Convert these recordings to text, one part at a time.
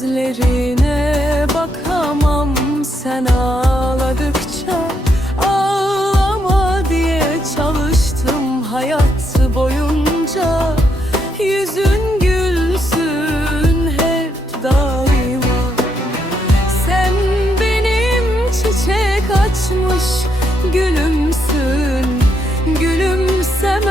Gözlerine bakamam sen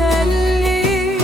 teselli.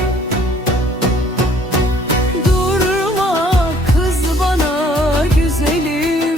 Durma kız bana güzelim.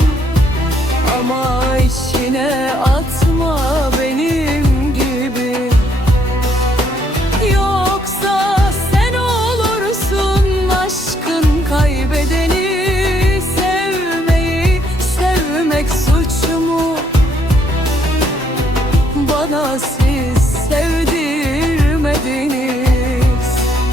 Ama içine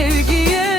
sevgiye.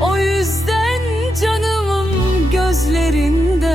O yüzden canımın gözlerinden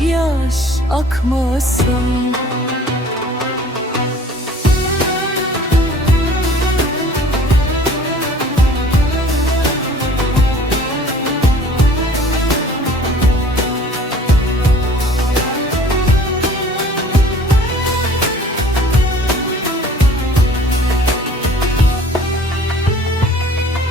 yaş akmasın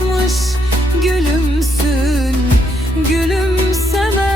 açmış gülümsün Gülümsemen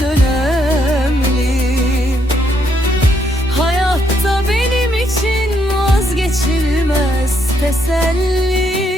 önemli. Hayatta benim için vazgeçilmez teselli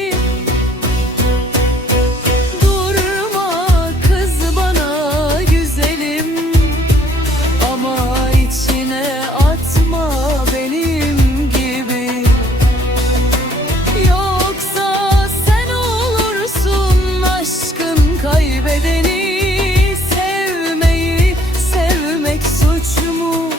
kaybedeni Sevmeyi sevmek suç mu?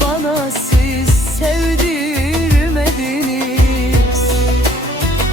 Bana siz sevdirmediniz.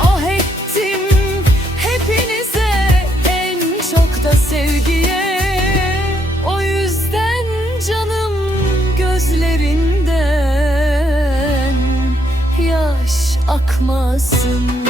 Ah ettim hepinize en çok da sevgiye. O yüzden canım gözlerinden yaş akmasın